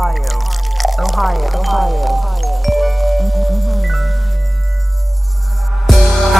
Ohio, Ohio, Ohio. Mm-hmm.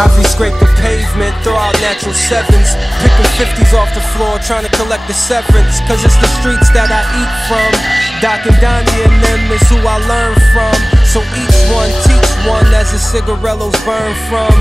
Ivy scrape the pavement, throw out natural sevens. Picking 50s off the floor, trying to collect the severance. Cause it's the streets that I eat from. Doc and Donnie and them is who I learn from. So each one cigarellos burn from.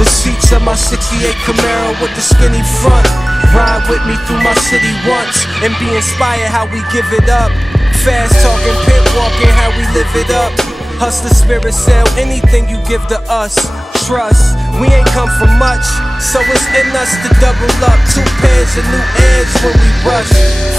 The seats of my 68 Camaro with the skinny front. Ride with me through my city once and be inspired how we give it up. Fast talking, pit walking, how we live it up. Hustler spirit sell anything you give to us. Trust, we ain't come for much, so it's in us to double up. Two pairs of new airs when we rush.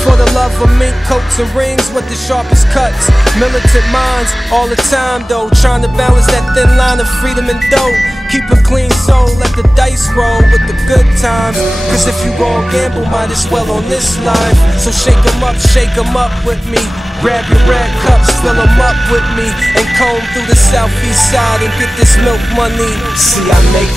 For the love of mink coats and rings with the sharpest cuts. Militant minds all the time though, trying to balance that thin line of freedom and dough. Keep a clean soul, let the dice roll with the good times. Cause if you gon' gamble, might as well on this life. So shake 'em up, shake 'em up with me. Grab your red cups, fill 'em up with me. And comb through the southeast side and get this milk money. See, I make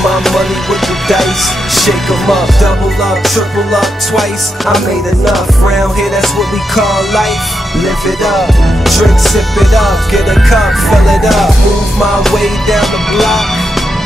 my money with the dice. Shake 'em up, double up, triple up twice. I made enough round here, that's what we call life. Live it up, drink, sip it up, get a cup, fill it up. Move my way down the block.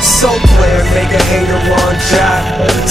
Soul player, make a hater one job.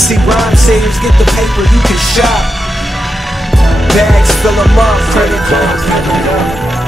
See, rhyme sayers get the paper, you can shop. Bags, fill 'em up, credit cards.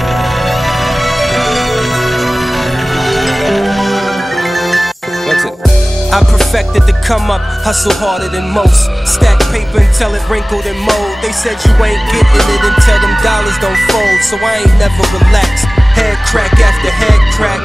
Perfected the come up, hustle harder than most. Stack paper until it wrinkled and mold. They said you ain't getting it until them dollars don't fold, so I ain't never relaxed. Head crack after head crack.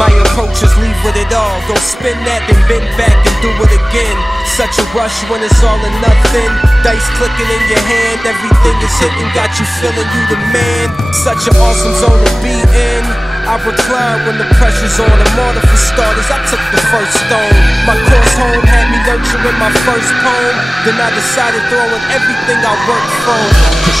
My approach is leave with it all. Go spin that, then bend back and do it again. Such a rush when it's all or nothing. Dice clicking in your hand, everything is hitting, got you feeling you the man. Such an awesome zone to be in. I recline when the pressure's on. I'm order for starters. I took the first stone. My course home had me nurturing my first poem. Then I decided throwing everything I worked for. Cause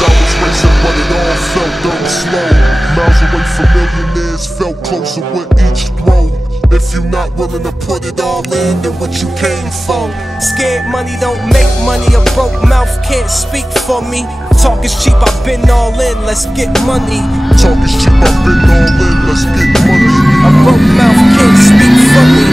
I was racing, but it all felt dirty slow. Miles away from millionaires, felt closer with each throw. If you're not willing to put it all in, then what you came for? Scared money don't make money. A broke mouth can't speak for me. Talk is cheap, I've been all in. Let's get money. Talk is cheap, I've been all in, let's get money. A broke mouth can't speak for me.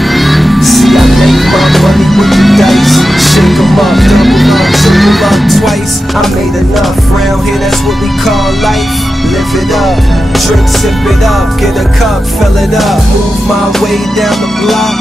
See, I make my money with the dice. Shake 'em up, double up, triple up twice. I made enough round here, that's what we call life. Live it up, drink, sip it up, get a cup, fill it up. Move my way down the block.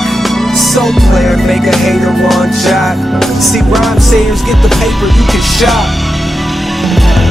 Soul player, make a hater one job. See, rhyme sayers get the paper, you can shop.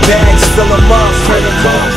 Bags, fill 'em up, credit card.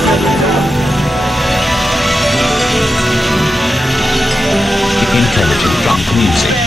Intelligent drunk music.